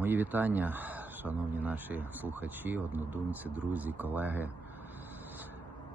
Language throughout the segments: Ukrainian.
Мої вітання, шановні наші слухачі, однодумці, друзі, колеги.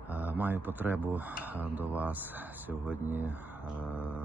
Е, Маю потребу е, до вас сьогодні е,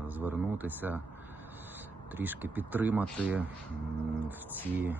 звернутися, трішки підтримати в ці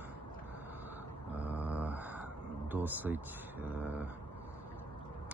досить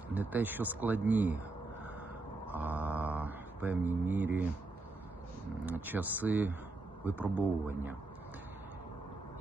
не те, що складні, а в певній мірі часи випробовування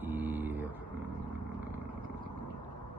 і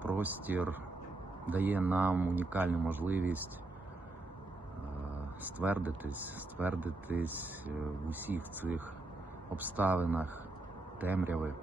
простір дає нам унікальну можливість е, ствердитись, ствердитись е, в усіх цих обставинах темряви,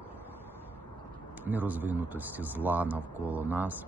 нерозвинутості зла навколо нас.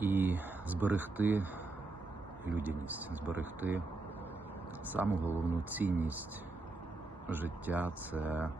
І зберегти людяність, зберегти саму головну цінність життя це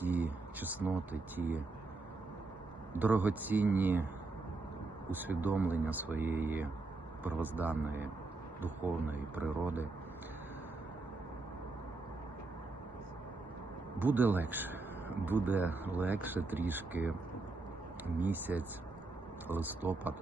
ті чесноти, ті дорогоцінні усвідомлення своєї первозданної духовної природи. Буде легше, буде легше трішки місяць, листопад,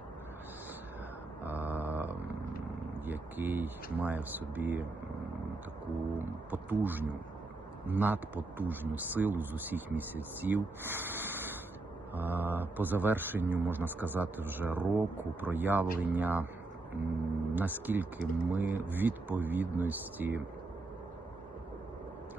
який має в собі таку потужню, надпотужну силу з усіх місяців. По завершенню, можна сказати, вже року проявлення, наскільки ми в відповідності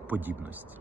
подібності,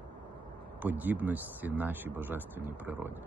подібності нашій божественній природі.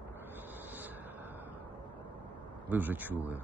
Ви вже чули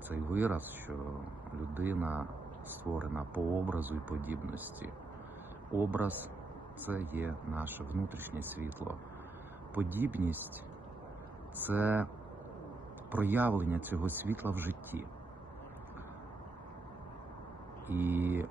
цей вираз, що людина створена по образу і подібності. Образ це є наше внутрішнє світло. Подібність це проявлення цього світла в житті. І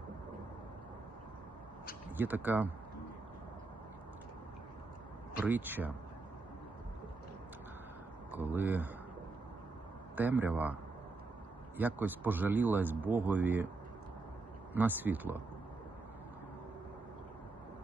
є така притча, коли темрява якось пожалілась Богові на світло.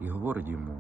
І говорить йому,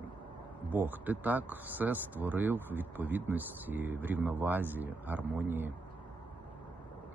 Бог, ти так все створив в відповідності, в рівновазі, гармонії.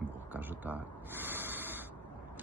Бог каже так.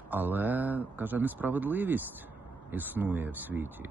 Але каже, несправедливість існує в світі.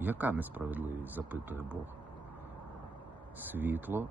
Яка несправедливість? запитує Бог. Світло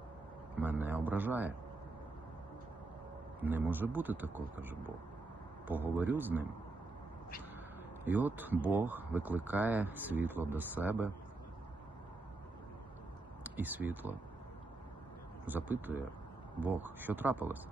мене ображає. Не може бути такого, каже Бог. Поговорю з ним. І от Бог викликає світло до себе. І світло запитує Бог, що трапилось?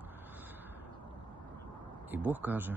І Бог каже: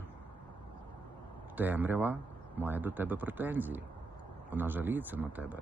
темрява має до тебе претензії. Вона жаліється на тебе,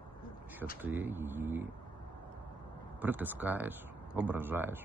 що ти її притискаєш, ображаєш.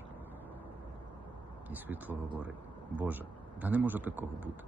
І світло говорить: Боже, да не може такого бути.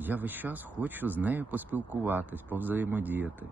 Я весь час хочу з нею поспілкуватись, повзаємодіяти.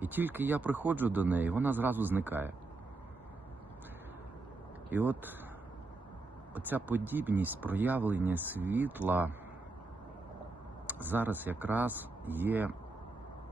І тільки я приходжу до неї, вона зразу зникає. І от оця подібність проявлення світла зараз якраз є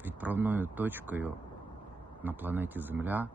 відправною точкою на планеті Земля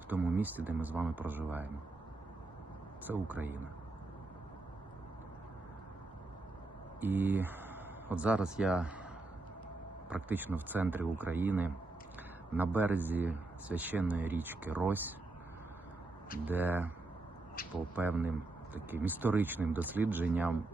в тому місці, де ми з вами проживаємо. Це Україна. І от зараз я практично в центрі України, на березі священної річки Рось, де по певним таким історичним дослідженням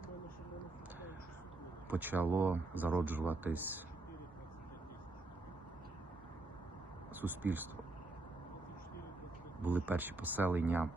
почало зароджуватись суспільство. Були перші поселення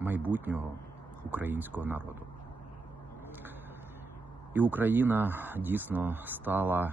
майбутнього українського народу. І Україна дійсно стала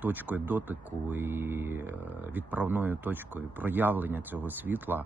точкою дотику і е, відправною точкою проявлення цього світла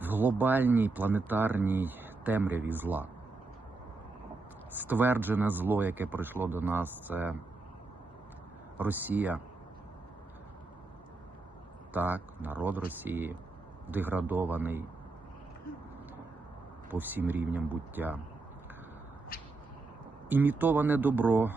в глобальній планетарній темряві зла. Стверджене зло, яке прийшло до нас, це Росія. Так, народ Росії деградований по всім рівням буття. Імітоване добро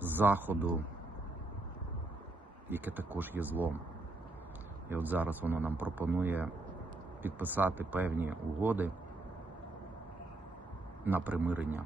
заходу, яке також є злом. І от зараз воно нам пропонує підписати певні угоди на примирення.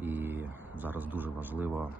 І зараз дуже важливо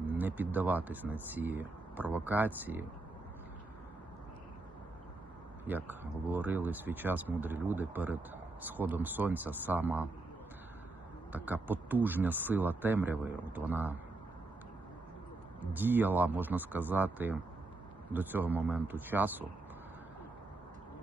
не піддаватись на ці провокації. Як говорили в свій час мудрі люди перед сходом сонця, сама така потужна сила темряви, от вона діяла, можна сказати, до цього моменту часу.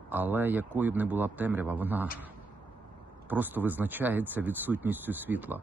Але якою б не була темрява, вона просто визначається відсутністю світла.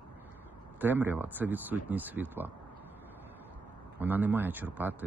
Темрява це відсутність світла. Вона не має черпати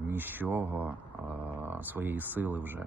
ні з чого а, своєї сили вже.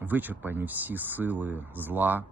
Вичерпані всі сили зла,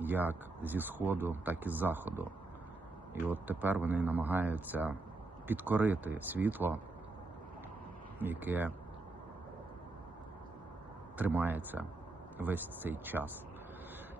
як зі сходу, так і з заходу. І от тепер вони намагаються підкорити світло, яке тримається весь цей час.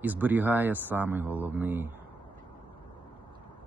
І зберігає самий головний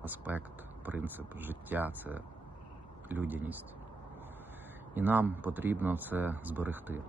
аспект, принцип життя це людяність. І нам потрібно це зберегти.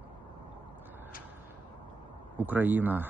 Україна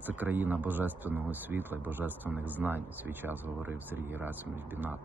це країна божественного світла і божественних знань. Свій час говорив Сергій Расимович Бінат.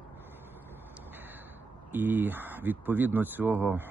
І відповідно цього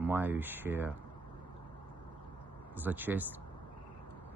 маю ще за честь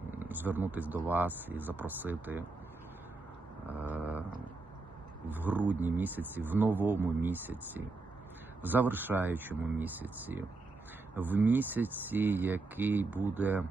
м, звернутись до вас і запросити е, в грудні місяці, в новому місяці, в завершаючому місяці, в місяці, який буде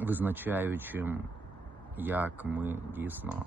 визначаючим, як ми дійсно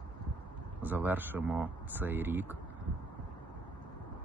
завершимо цей рік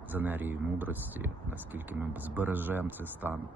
з енергією мудрості, наскільки ми збережемо цей стан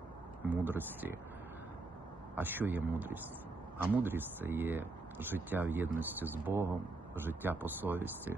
мудрості. А що є мудрість? А мудрість це є життя в єдності з Богом, життя по совісті,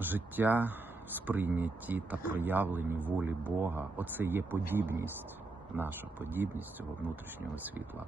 життя в сприйнятті та проявленні волі Бога. Оце є подібність, наша подібність цього внутрішнього світла.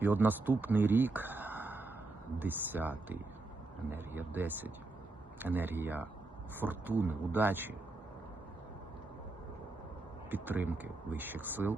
І от наступний рік, десятий, енергія 10, енергія фортуни, удачі, підтримки вищих сил.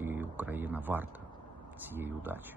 І Україна варта цієї удачі.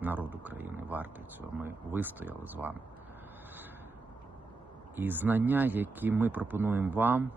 Народ України вартий цього. Ми вистояли з вами. І знання, які ми пропонуємо вам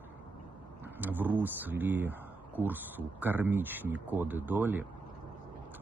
в руслі курсу Кармічні коди долі,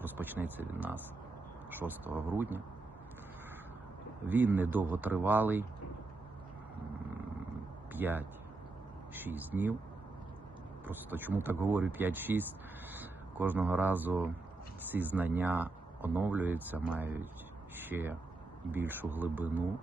розпочнеться від нас 6 грудня. Він недовготривалий, 5-6 днів. Просто чому так говорю 5-6? Кожного разу ці знання оновлюються, мають ще більшу глибину.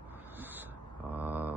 Е,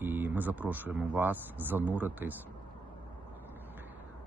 І ми запрошуємо вас зануритись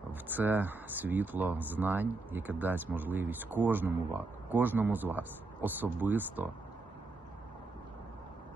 в це світло знань, яке дасть можливість кожному кожному з вас особисто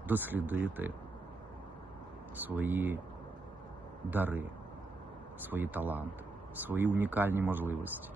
дослідити свої дари, свої таланти, свої унікальні можливості,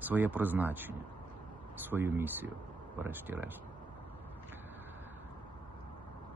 своє призначення, свою місію, врешті-решт.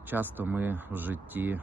Часто ми в житті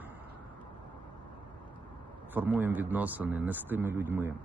формуємо відносини не з тими людьми,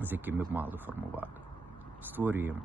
з якими б мали формувати. Створюємо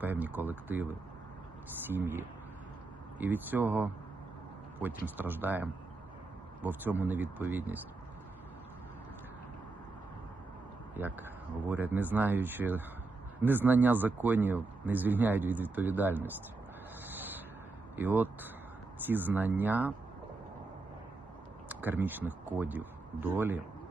певні колективи, сім'ї. І від цього потім страждаємо, бо в цьому невідповідність. Як говорять, не знаючи, незнання законів не звільняють від відповідальності. І от ці знання кармічних кодів долі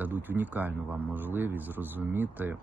дадуть унікальну вам можливість зрозуміти,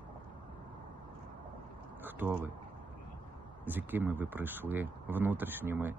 хто ви, з якими ви прийшли внутрішніми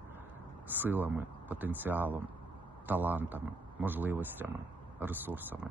силами, потенціалом, талантами, можливостями, ресурсами,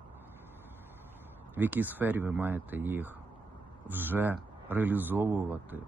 в якій сфері ви маєте їх вже реалізовувати,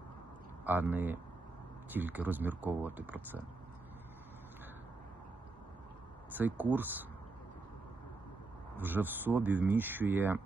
а не тільки розмірковувати про це. Цей курс вже в собі вміщує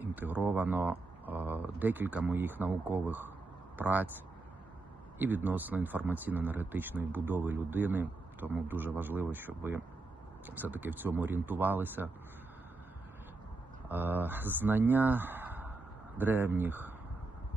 інтегровано е, декілька моїх наукових праць і відносно інформаційно-енергетичної будови людини. Тому дуже важливо, щоб ви все-таки в цьому орієнтувалися. Е, Знання древніх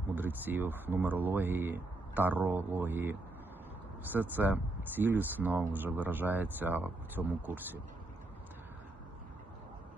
мудреців, нумерології, тарології, все це цілісно вже виражається в цьому курсі.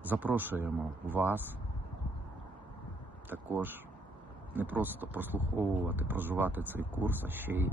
Запрошуємо вас також не просто прослуховувати, проживати цей курс, а ще й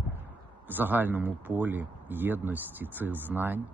в загальному полі єдності цих знань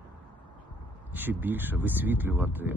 ще більше висвітлювати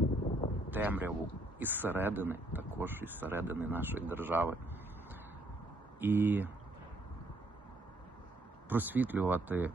темряву із середини, також із середини нашої держави, і просвітлювати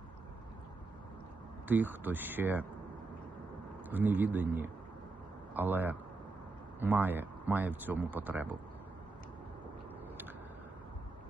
тих, хто ще в невіданні, але має, має в цьому потребу.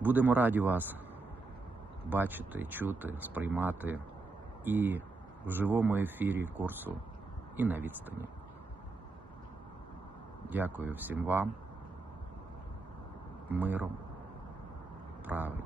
Будемо раді вас бачити, чути, сприймати і в живому ефірі курсу, і на відстані. Дякую всім вам. Миром править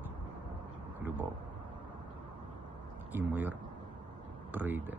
любов. І мир прийде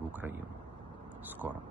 в Україну скоро.